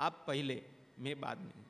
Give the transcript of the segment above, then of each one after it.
आप पहले, मैं बाद में।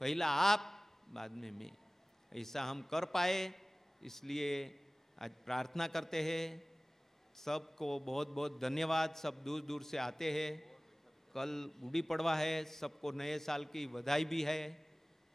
पहला आप, बाद में मैं। ऐसा हम कर पाए, इसलिए आज प्रार्थना करते हैं। सबको बहुत बहुत धन्यवाद, सब दूर दूर से आते हैं। कल गुड़ी पड़वा है, सबको नए साल की बधाई भी है।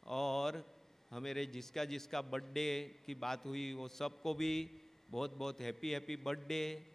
और हमारे जिसका जिसका बर्थडे की बात हुई, वो सबको भी बहुत बहुत हैप्पी हैप्पी बर्थडे।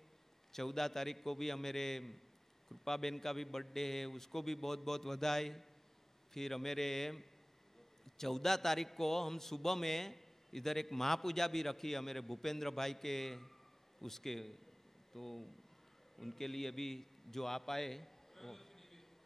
चौदह तारीख को भी हमारे कृपा बेन का भी बर्थडे है, उसको भी बहुत बहुत बधाई। फिर हमारे चौदह तारीख को हम सुबह में इधर एक महापूजा भी रखी हमारे भूपेंद्र भाई के, उसके तो उनके लिए भी जो आप आए, वो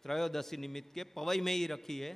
त्रयोदशी निमित्त के पवई में ही रखी है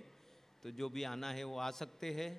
तो जो भी आना है वो आ सकते हैं।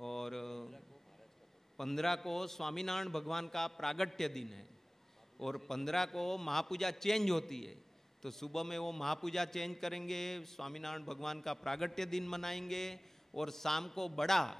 और पंद्रह को स्वामीनारायण भगवान का प्रागट्य दिन है, और पंद्रह को महापूजा चेंज होती है। तो सुबह में वो महापूजा चेंज करेंगे, स्वामीनारायण भगवान का प्रागट्य दिन मनाएँगे और शाम को बड़ा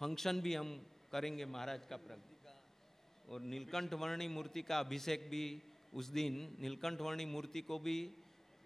फ़ंक्शन भी हम करेंगे महाराज का प्रगति और नीलकंठ वर्णी मूर्ति का अभिषेक भी उस दिन, नीलकंठ वर्णी मूर्ति को भी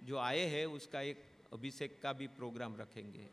जो आए हैं, उसका एक अभिषेक का भी प्रोग्राम रखेंगे।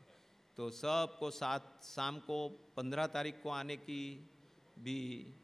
तो सबको साथ शाम को पंद्रह तारीख को आने की भी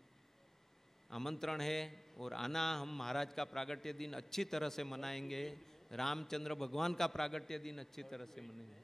आमंत्रण है। और आना, हम महाराज का प्रागट्य दिन अच्छी तरह से मनाएँगे, रामचंद्र भगवान का प्रागट्य दिन अच्छी तरह से मनाएँगे।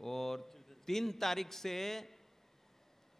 और तीन तारीख से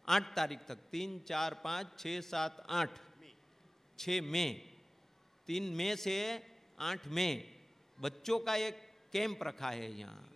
आठ तारीख तक, तीन, चार, पाँच, छः, सात, आठ, छः मई, तीन मई से आठ मई, बच्चों का एक कैंप रखा है यहाँ।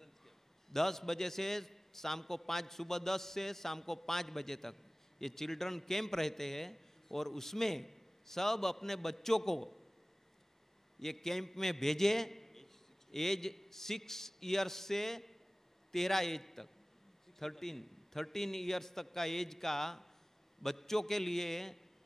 दस बजे से शाम को पाँच, सुबह दस से शाम को पाँच बजे तक ये चिल्ड्रन कैंप रहते हैं और उसमें सब अपने बच्चों को ये कैंप में भेजे एज सिक्स इयर्स से तेरह एज तक, थर्टीन थर्टीन इयर्स तक का एज का बच्चों के लिए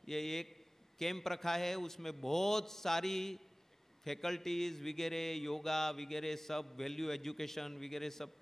ये एक कैंप रखा है। उसमें बहुत सारी फैकल्टीज़ वगैरह, योगा वगैरह सब, वैल्यू एजुकेशन वगैरह सब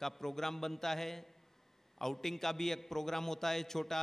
का प्रोग्राम बनता है। आउटिंग का भी एक प्रोग्राम होता है छोटा।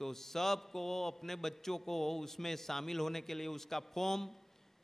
तो सबको, अपने बच्चों को उसमें शामिल होने के लिए उसका फॉर्म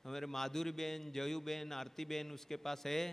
हमारे माधुरी बहन जयू बहन आरती बहन उसके पास है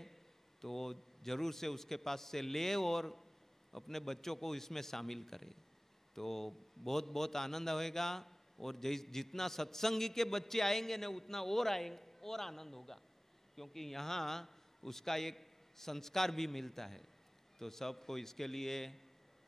तो ज़रूर से उसके पास से ले और अपने बच्चों को इसमें शामिल करें। तो बहुत बहुत आनंद होएगा और जितना सत्संगी के बच्चे आएँगे ना, उतना और आएँगे, और आनंद होगा, क्योंकि यहाँ उसका एक संस्कार भी मिलता है। तो सबको इसके लिए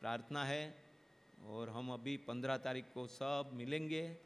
प्रार्थना है। और हम अभी पंद्रह तारीख को सब मिलेंगे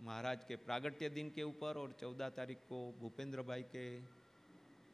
महाराज के प्रागट्य दिन के ऊपर और चौदह तारीख को भूपेंद्र भाई के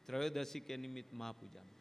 त्रयोदशी के निमित्त महापूजा में।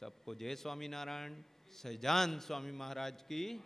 सबको जय स्वामीनारायण सहजान स्वामी महाराज की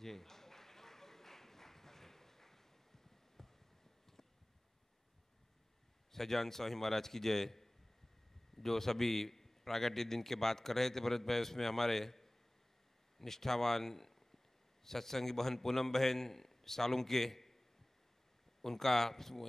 जय। सहजान स्वामी महाराज की जय। जो सभी प्रागट्य दिन की बात कर रहे थे, भरत भाई, उसमें हमारे निष्ठावान सत्संगी बहन पूनम बहन सालुम के, उनका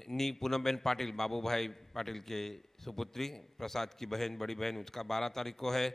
नी पूनम बहन पाटिल, बाबू भाई पाटिल के सुपुत्री, प्रसाद की बहन, बड़ी बहन, उसका बारह तारीख को है,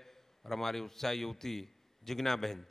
और हमारी उत्साह युवती जिग्ना बहन,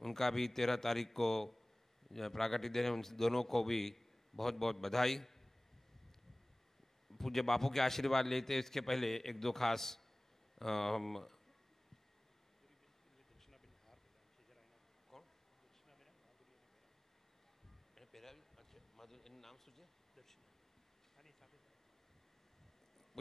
उनका भी तेरह तारीख को प्रागट्य दिन उन दोनों को भी बहुत बहुत बधाई। पूज्य बापू के आशीर्वाद लेते इसके पहले एक दो खास हम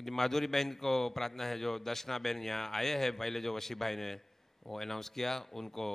माधुरी बहन को प्रार्थना है, जो दर्शना बहन यहाँ आए हैं, पहले जो वशी भाई ने वो अनाउंस किया, उनको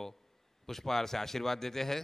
पुष्पहार से आशीर्वाद देते हैं।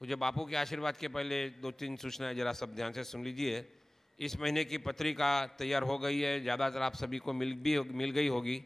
पूज्य बापू के आशीर्वाद के पहले दो तीन सूचनाएँ जरा सब ध्यान से सुन लीजिए। इस महीने की पत्रिका तैयार हो गई है, ज़्यादातर आप सभी को मिल भी मिल गई होगी।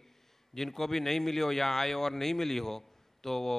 जिनको भी नहीं मिली हो, या आए और नहीं मिली हो तो वो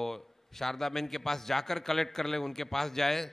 शारदा बहन के पास जाकर कलेक्ट कर ले, उनके पास जाए।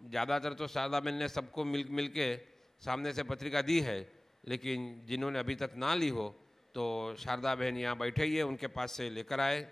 ज़्यादातर तो शारदा बहन ने सबको मिल मिल के सामने से पत्रिका दी है, लेकिन जिन्होंने अभी तक ना ली हो तो शारदा बहन यहाँ बैठे ही है, उनके पास से लेकर आए।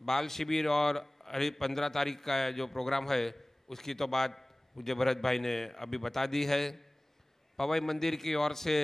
बाल शिविर और अरे पंद्रह तारीख का जो प्रोग्राम है, उसकी तो बात मुझे भरत भाई ने अभी बता दी है। पवई मंदिर की ओर से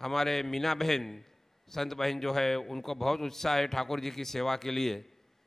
हमारे मीना बहन, संत बहन जो है, उनको बहुत उत्साह है ठाकुर जी की सेवा के लिए।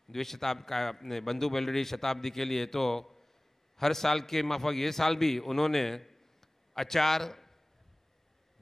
द्विशताब्द का अपने बंधु बेलड़ी शताब्दी के लिए तो हर साल के माफक ये साल भी उन्होंने अचार,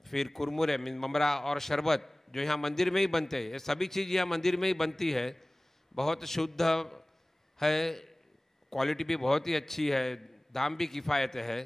फिर कुरमुरे, मीन ममरा और शरबत, जो यहाँ मंदिर में ही बनते हैं। ये सभी चीज़ यहाँ मंदिर में ही बनती है। बहुत शुद्ध है, क्वालिटी भी बहुत ही अच्छी है, दाम भी किफ़ायत है।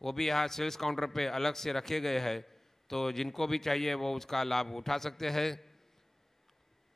वो भी यहाँ सेल्स काउंटर पे अलग से रखे गए हैं तो जिनको भी चाहिए वो उसका लाभ उठा सकते हैं।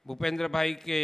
भूपेंद्र भाई के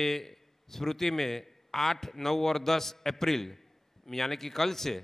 स्मृति में आठ, नौ और दस अप्रैल, यानी कि कल से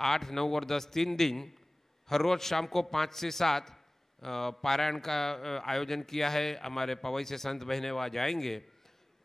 आठ, नौ और दस, तीन दिन हर रोज़ शाम को पाँच से सात पारायण का आयोजन किया है। हमारे पवई से संत बहने वहाँ जाएँगे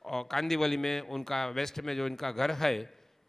और कांदीवली में उनका, वेस्ट में जो इनका घर है,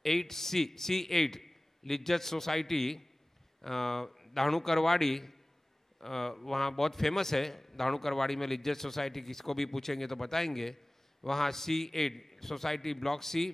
eight C C eight, Lijjat society Danu Karwadi वहाँ बहुत फ़ेमस है। दाणू करवाड़ी में लिज्जत सोसाइटी किसको भी पूछेंगे तो बताएँगे। वहाँ C eight, society block C,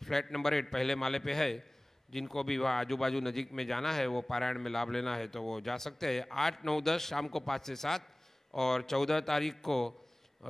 flat number eight, पहले माले पे है। जिनको भी वहाँ आजू बाजू नज़ीक में जाना है, वो पारायण में लाभ लेना है तो वो जा सकते हैं। आठ, नौ, दस, शाम को पाँच से सात और चौदह तारीख को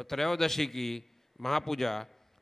त्रयोदशी की महापूजा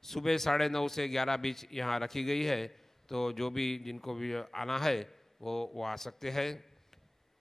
सुबह साढ़े नौ से ग्यारह बीच यहाँ रखी गई है तो जो भी जिनको भी आना है, वो वो आ सकते हैं।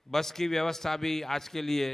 बस की व्यवस्था भी आज के लिए,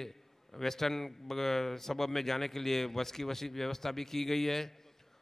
वेस्टर्न सबब में जाने के लिए बस की व्यवस्था भी की गई है।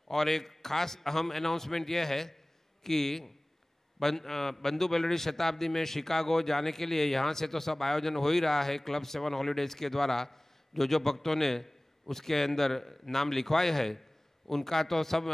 और एक खास अहम अनाउंसमेंट यह है कि बंधु बेलड़ी शताब्दी में शिकागो जाने के लिए यहाँ से तो सब आयोजन हो ही रहा है क्लब सेवन हॉलीडेज़ के द्वारा, जो जो भक्तों ने उसके अंदर नाम लिखवाए हैं, उनका तो सब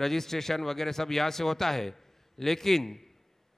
रजिस्ट्रेशन वगैरह सब यहाँ से होता है। लेकिन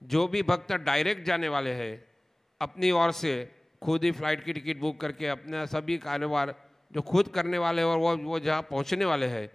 जो भी भक्त डायरेक्ट जाने वाले हैं, अपनी ओर से खुद ही फ़्लाइट की टिकट बुक करके अपना सभी कारोबार जो खुद करने वाले और वो वो जहाँ पहुँचने वाले हैं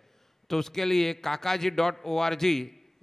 तो उसके लिए काकाजी डॉट ओ आर जी,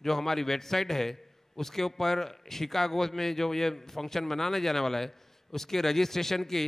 जो हमारी वेबसाइट है उसके ऊपर शिकागो में जो ये फ़ंक्शन मनाने जाने वाला है, उसके रजिस्ट्रेशन की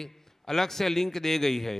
अलग से लिंक दे गई है।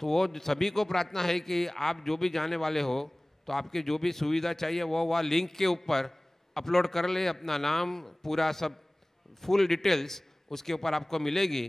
तो वो सभी को प्रार्थना है कि आप जो भी जाने वाले हो तो आपके जो भी सुविधा चाहिए, वो वह लिंक के ऊपर अपलोड कर ले, अपना नाम, पूरा सब फुल डिटेल्स उसके ऊपर आपको मिलेगी।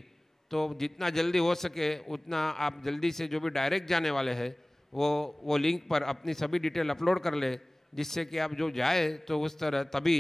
तो जितना जल्दी हो सके, उतना आप जल्दी से जो भी डायरेक्ट जाने वाले हैं, वो वो लिंक पर अपनी सभी डिटेल अपलोड कर ले, जिससे कि आप जो जाए तो उस तरह तभी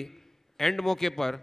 एंड मौके पर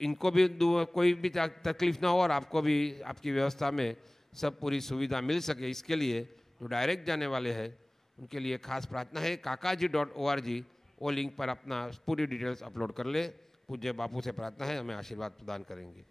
इनको भी कोई भी तकलीफ़ ना हो और आपको भी, आपकी व्यवस्था में सब पूरी सुविधा मिल सके। इसके लिए जो डायरेक्ट जाने वाले हैं, उनके लिए खास प्रार्थना है काका जी डॉट ओ आर जी वो लिंक पर अपना पूरी डिटेल्स अपलोड कर ले। पूज्य बापू से प्रार्थना है, हमें आशीर्वाद प्रदान करेंगे।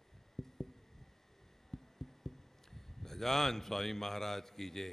गजान स्वामी महाराज की जय।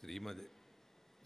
श्रीमद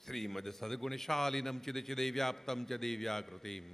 श्रीमद सद्गुणशालिनम चिद चिदे व्याप्तम च दिव्याकृतिम।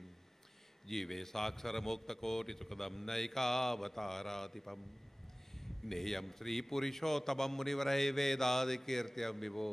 जीवे साक्षर मोक्त कोटि सुखदम नैकावतारातिपम ज्ञेयम श्री पुरुषोत्तम मुनिवर वेदादि कीर्त्यम विभो।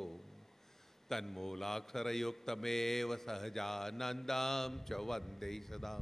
तन्मूलाक्षरयुक्तमेव सहजानन्दां च वंदे सदा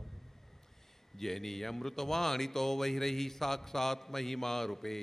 जेनी अमृतवाणितो वैरही साक्षात् महिमा रूपे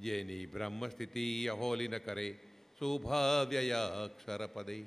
जेनी ब्रह्मस्थिति अहोलि न करे शुभव्यय अक्षरपदे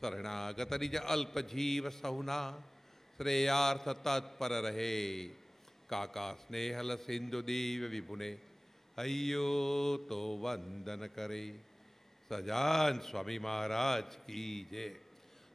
शरणागत निज अल्प जीव सहुना श्रेयार्थ तत्पर रहे काका स्नेहल सिंधु दीव विपुने अयो तो वंदन करे। सजान स्वामी महाराज की जय।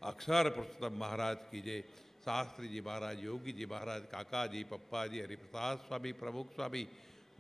अक्षर पुरुषोत्तम महाराज की जय। शास्त्री जी महाराज, योगी जी महाराज, काका जी, पप्पा जी, हरिप्रसाद स्वामी, प्रमुख स्वामी,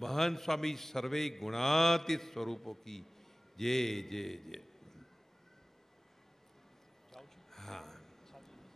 महान स्वामी, सर्वे गुणातीत स्वरूपों की जय जय जय। हाँ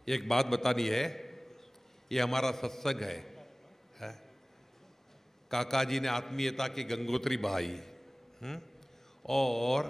एक बात बतानी है। ये हमारा सत्संग है, है? काका जी ने आत्मीयता की गंगोत्री बहाई हम्म? और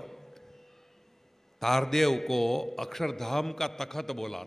तारदेव को अक्षरधाम का तखत बोला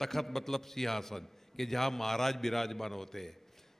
तखत मतलब सिंहासन कि जहाँ महाराज विराजमान होते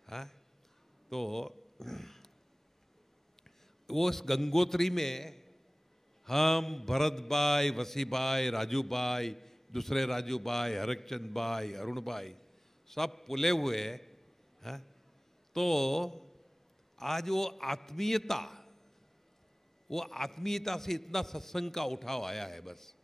हैं? तो वो उस गंगोत्री में हम भरत भाई वसी भाई राजू भाई दूसरे राजू भाई हरकचंद भाई अरुण भाई सब पुले हुए हैं तो आज वो आत्मीयता वो आत्मीयता से इतना सत्संग का उठाव आया है बस?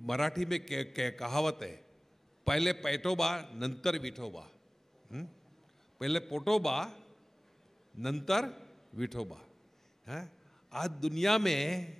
मराठी में के, के कहावत है पहले पैटोबा नंतर विठोबा? पहले पोटोबा नंतर विठोबा है? आज दुनिया में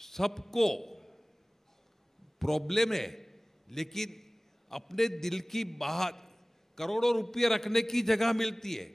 सबको प्रॉब्लम है लेकिन अपने दिल की बात करोड़ों रुपये रखने की जगह मिलती है,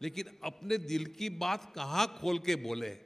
लेकिन अपने दिल की बात कहाँ खोल के बोले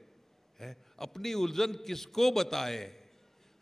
है? अपनी उलझन किसको बताए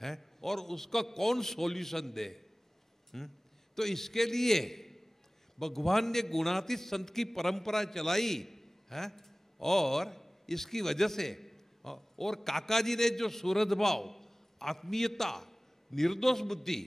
है? और उसका कौन सॉल्यूशन दे? हुँ? तो इसके लिए भगवान ने गुणातीत संत की परंपरा चलाई, है? और इसकी वजह से, और काका जी ने जो सूरज भाव आत्मीयता, निर्दोष बुद्धि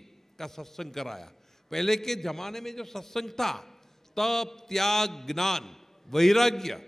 का सत्संग कराया। पहले के जमाने में जो सत्संग था तप त्याग ज्ञान वैराग्य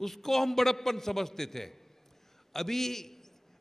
उसको हम बड़प्पन समझते थे। अभी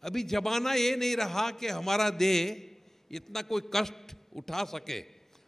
अभी जमाना ये नहीं रहा कि हमारा देह इतना कोई कष्ट उठा सके।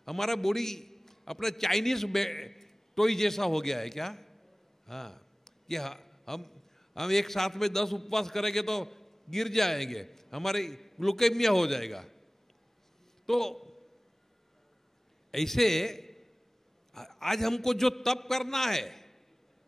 हमारा बॉडी अपना चाइनीज़ टोई जैसा हो गया है क्या? हाँ कि हाँ, हम हम एक साथ में दस उपवास करेंगे तो गिर जाएँगे। हमारे ग्लूकेमिया हो जाएगा। तो ऐसे, आज हमको जो तप करना है,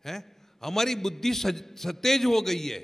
हैं, हमारी बुद्धि सतेज हो गई है,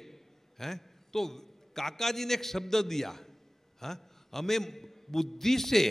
हैं तो काका जी ने एक शब्द दिया हाँ हमें बुद्धि से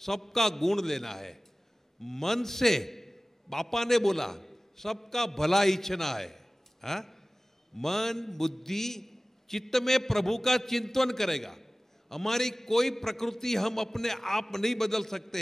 सबका गुण लेना है, मन से, पापा ने बोला, सबका भला इच्छना है, हा? मन, बुद्धि, चित्त में प्रभु का चिंतन करेगा, हमारी कोई प्रकृति हम अपने आप नहीं बदल सकते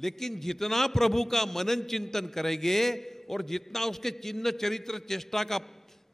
लेकिन जितना प्रभु का मनन चिंतन करेंगे और जितना उसके चिन्ह चरित्र चेष्टा का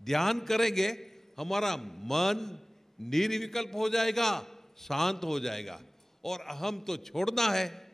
ध्यान करेंगे हमारा मन निर्विकल्प हो जाएगा शांत हो जाएगा। और अहम तो छोड़ना है,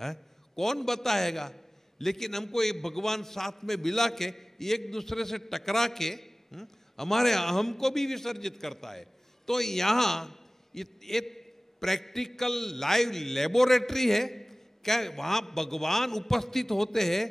है? कौन बताएगा? लेकिन हमको ये भगवान साथ में मिला के एक दूसरे से टकरा के हम्म, हमारे अहम को भी विसर्जित करता है। तो यहाँ एक प्रैक्टिकल लाइव लेबोरेटरी है क्या वहाँ भगवान उपस्थित होते हैं,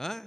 he?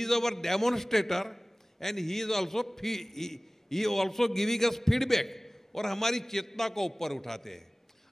Is our demonstrator and he is also he also giving us feedback और हमारी चेतना को ऊपर उठाते हैं।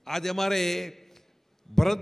आज हमारे भरत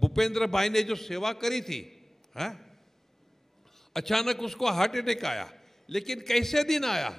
भूपेंद्र भाई ने जो सेवा करी थी, है? हाँ? अचानक उसको हार्ट अटैक आया, लेकिन कैसे दिन आया?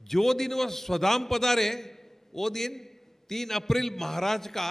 जो दिन वह स्वधाम पधारे, वो दिन तीन अप्रैल महाराज का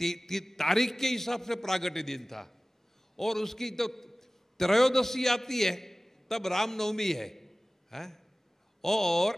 ती, ती, तारीख के हिसाब से प्रागट्य दिन था और उसकी तो त्रयोदशी आती है तब रामनवमी है, है? हाँ? और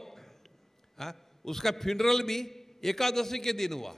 है? हाँ, उसका फिनरल भी एकादशी के दिन हुआ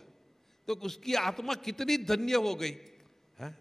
तो उसकी आत्मा कितनी धन्य हो गई है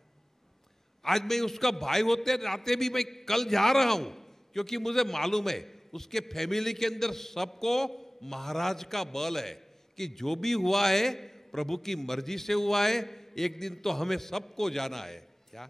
आज मैं उसका भाई होते नाते भी मैं कल जा रहा हूँ क्योंकि मुझे मालूम है उसके फैमिली के अंदर सबको महाराज का बल है कि जो भी हुआ है प्रभु की मर्ज़ी से हुआ है एक दिन तो हमें सबको जाना है। क्या?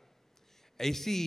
ऐसी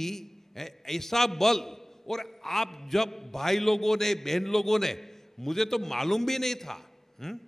ऐसा बल और आप जब भाई लोगों ने बहन लोगों ने मुझे तो मालूम भी नहीं था हुँ? हम्म?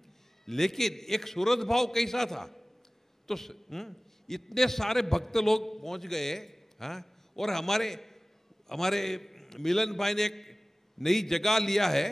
लेकिन एक सूरज भाव कैसा था? तो हम्म, इतने सारे भक्त लोग पहुँच गए हाँ? और हमारे हमारे मिलन भाई ने एक नई जगह लिया है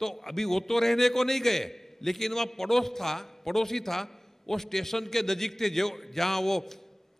तो अभी वो तो रहने को नहीं गए। लेकिन वहाँ पड़ोस था, पड़ोसी था, वो स्टेशन के नज़ीक थे जो, जहाँ वो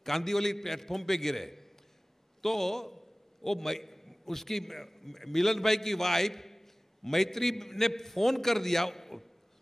कांदीवली प्लेटफॉर्म पे गिरे तो वो उसकी मिलन भाई की वाइफ मैत्री ने फ़ोन कर दिया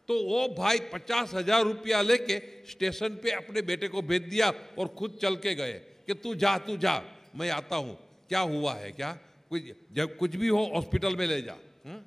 तो वो भाई पचास हज़ार रुपया लेके स्टेशन पे अपने बेटे को भेज दिया और खुद चल के गए कि तू जा तू जा, मैं आता हूँ क्या हुआ है क्या कुछ जब कुछ भी हो हॉस्पिटल में ले जा हुँ? हम्म?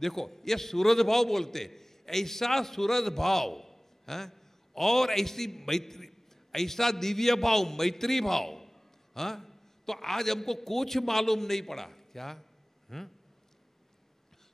देखो, ये सूरज भाव बोलते ऐसा सूरज भाव, है हाँ? और ऐसी मैत्री, ऐसा दिव्य भाव, मैत्री भाव, हा? तो आज हमको कुछ मालूम नहीं पड़ा, क्या हुँ?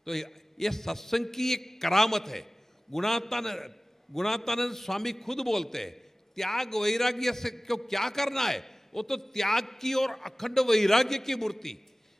तो ये सत्संग की एक करामत है गुणातानंद गुणातानंद स्वामी खुद बोलते हैं, त्याग वैराग्य से क्यों, क्या करना है वो तो त्याग की और अखंड वैराग्य की मूर्ति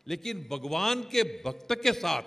लेकिन भगवान के भक्त के साथ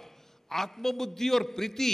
आत्मबुद्धि और प्रीति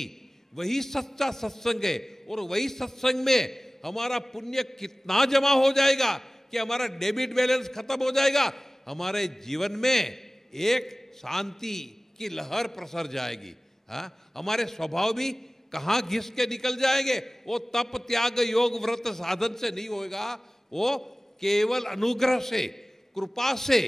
वही सच्चा सत्संग है और वही सत्संग में हमारा पुण्य कितना जमा हो जाएगा कि हमारा डेबिट बैलेंस खत्म हो जाएगा, हमारे जीवन में एक शांति की लहर प्रसर जाएगी। हाँ हमारे स्वभाव भी कहाँ घिस के निकल जाएँगे? वो तप त्याग योग व्रत साधन से नहीं होगा वो केवल अनुग्रह से, कृपा से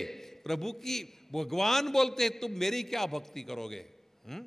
प्रभु की भगवान बोलते हैं, तुम मेरी क्या भक्ति करोगे? हुँ?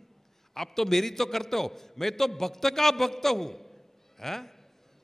आप तो मेरी तो करते हो। मैं तो भक्त का भक्त हूँ। है?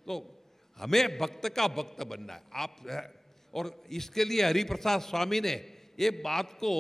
तो हमें भक्त का भक्त बनना है। आप, है? और इसके लिए हरिप्रसाद स्वामी ने ये बात को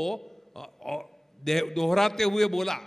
दोहराते हुए बोला,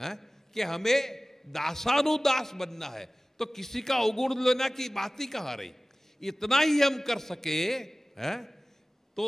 है? कि हमें दासानुदास बनना है। तो किसी का अवगुण लेना की बात ही कहा रही? इतना ही हम कर सके, है? तो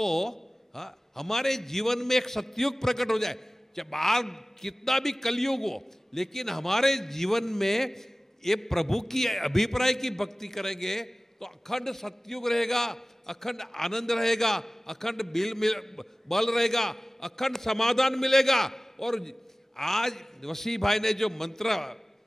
हा? हमारे जीवन में एक सत्युग प्रकट हो जाए। जब आज कितना भी कलयुग हो लेकिन हमारे जीवन में ये प्रभु की अभिप्राय की भक्ति करेंगे तो अखंड सत्युग रहेगा, अखंड आनंद रहेगा, अखंड बिल मिल, बल रहेगा, अखंड समाधान मिलेगा। और आज वसी भाई ने जो मंत्र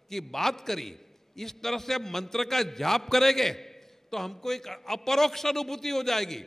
की बात करी, इस तरह से मंत्र का जाप करेंगे तो हमको एक अपरोक्ष अनुभूति हो जाएगी,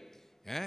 है?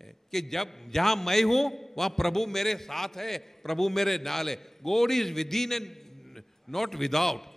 कि जब, जहाँ मैं हूँ, वहाँ प्रभु मेरे साथ है, प्रभु मेरे नाल है God is with in and not without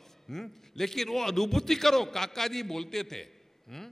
लेकिन वो अनुभूति करो, काका जी बोलते थे हुँ? हम्म?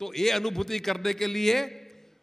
तो ये अनुभूति करने के लिए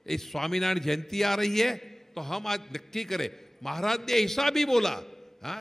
इस स्वामीनारायण जयंती आ रही है तो हम आज नक्की करें महाराज ने ऐसा भी बोला, हा?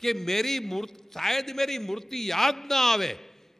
कि मेरी मूर्ति, शायद मेरी मूर्ति याद ना आवे,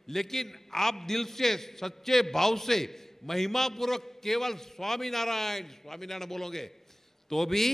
लेकिन आप दिल से, सच्चे भाव से महिमा पूर्वक केवल स्वामीनारायण स्वामीनारायण बोलोगे तो भी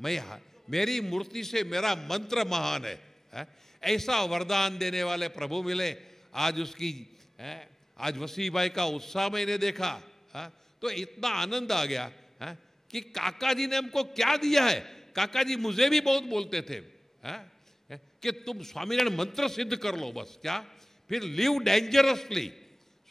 मैं मेरी मूर्ति से मेरा मंत्र महान है, है? ऐसा वरदान देने वाले प्रभु मिले आज उसकी है? आज वसी भाई का उत्साह मैंने देखा है? तो इतना आनंद आ गया है? कि काका जी ने हमको क्या दिया है काका जी मुझे भी बहुत बोलते थे है? कि तुम स्वामीनारायण मंत्र सिद्ध कर लो बस क्या फिर लिव डेंजरसली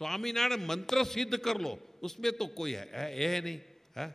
स्वामीनारायण मंत्र सिद्ध कर लो उसमें तो कोई है, है, है नहीं है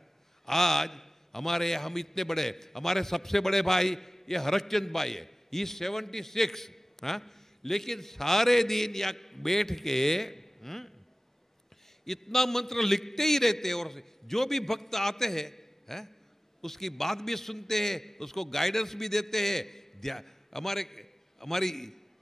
आज हमारे हम इतने बड़े हमारे सबसे बड़े भाई ये हरकचंद भाई है ही सेवेंटी सिक्स लेकिन सारे दिन या बैठ के हुँ? हम्म, इतना मंत्र लिखते ही रहते हैं और जो भी भक्त आते हैं है? उसकी बात भी सुनते हैं उसको गाइडेंस भी देते हैं हमारे हमारी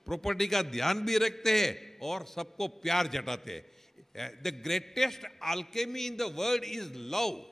प्रॉपर्टी का ध्यान भी रखते हैं और सबको प्यार जताते हैं। The greatest alchemy in the world is love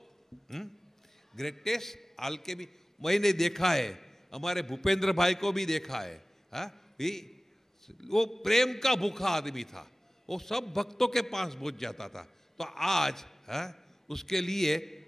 greatest alchemy मैंने देखा है। हमारे भूपेंद्र भाई को भी देखा है। हा? वो प्रेम का भूखा आदमी था। वो सब भक्तों के पास पहुँच जाता था। तो आज, है? उसके लिए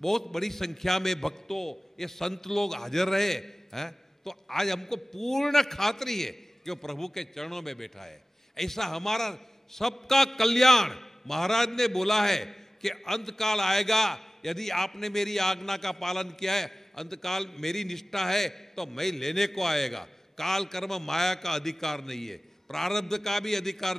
बहुत बड़ी संख्या में भक्तों, ये संत लोग हाजिर रहे, हैं? तो आज हमको पूर्ण खातरी है। वो प्रभु के चरणों में बैठा है। ऐसा हमारा सबका कल्याण महाराज ने बोला है कि अंतकाल आएगा, यदि आपने मेरी आज्ञा का पालन किया है, अंतकाल मेरी निष्ठा है तो मैं लेने को आएगा। काल कर्म माया का अधिकार नहीं है, प्रारब्ध का भी अधिकार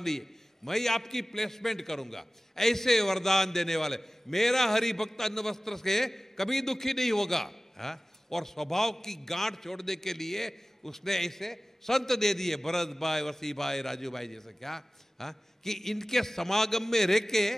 नहीं है। मैं आपकी प्लेसमेंट करूँगा। ऐसे वरदान देने वाले, मेरा हरि भक्त अन्न वस्त्र से कभी दुखी नहीं होगा, हा? और स्वभाव की गांठ छोड़ने के लिए उसने ऐसे संत दे दिए, भरत भाई, वसी भाई, राजू भाई जैसे क्या, हा? कि इनके समागम में रह के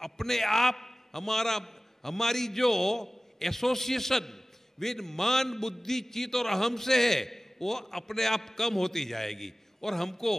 अपने आप हमारा, हमारी जो एसोसिएशन विद मान, बुद्धि, चित और अहम से है, वो अपने आप कम होती जाएगी और हमको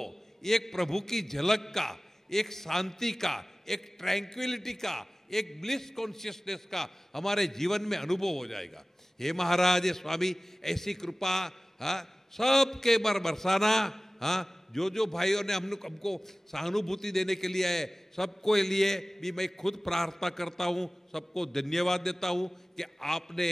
एक प्रभु की झलक का, एक शांति का, एक ट्रैंक्विलिटी का, एक ब्लिस कॉन्शियसनेस का हमारे जीवन में अनुभव हो जाएगा हे महाराज स्वामी, ऐसी कृपा हाँ सबके बर बरसाना हाँ जो जो भाइयों ने हम हमको सहानुभूति देने के लिए है सबको लिए भी मैं खुद प्रार्थना करता हूँ सबको धन्यवाद देता हूँ कि आपने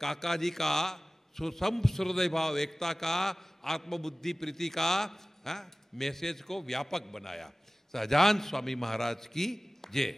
काका जी का सुसम हृदय भाव एकता का आत्मबुद्धि प्रीति का हाँ, मैसेज को व्यापक बनाया। सहजान स्वामी महाराज की जय।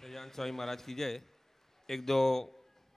सहजान स्वामी महाराज की जय। एक दो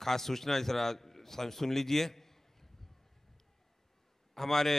खास सूचना जरा सुन लीजिए। हमारे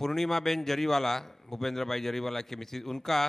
पूर्णिमा बेन जरीवाला, भूपेंद्र भाई जरीवाला के मिसिज उनका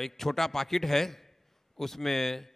एक छोटा पाकिट है, उसमें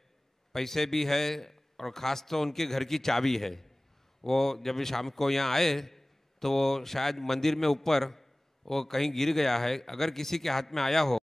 पैसे भी है और ख़ास तो उनके घर की चाबी है। वो जब शाम को यहाँ आए तो वो शायद मंदिर में ऊपर वो कहीं गिर गया है। अगर किसी के हाथ में आया हो